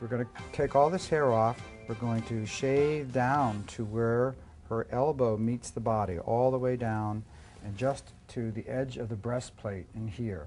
we're going to take all this hair off. We're going to shave down to where her elbow meets the body, all the way down, and just to the edge of the breastplate in here.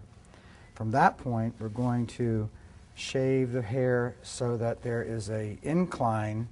From that point, we're going to shave the hair so that there is a incline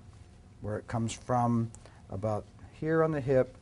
where it comes from about here on the hip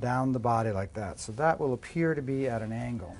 down the body like that. So that will appear to be at an angle.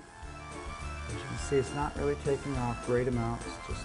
As you can see, it's not really taking off great amounts, just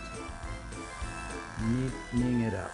neatening it up.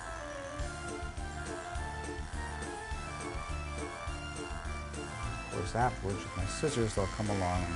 Of course, afterwards, with my scissors, they'll come along and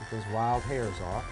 get those wild hairs off.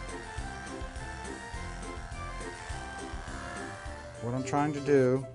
What I'm trying to do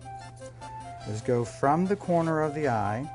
is go from the corner of the eye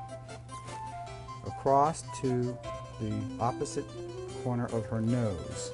across to the opposite corner of her nose.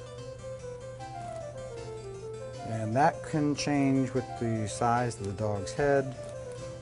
And that can change with the size of the dog's head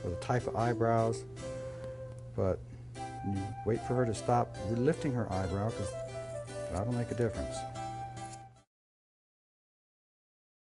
or the type of eyebrows. But you wait for her to stop lifting her eyebrow because that'll make a difference.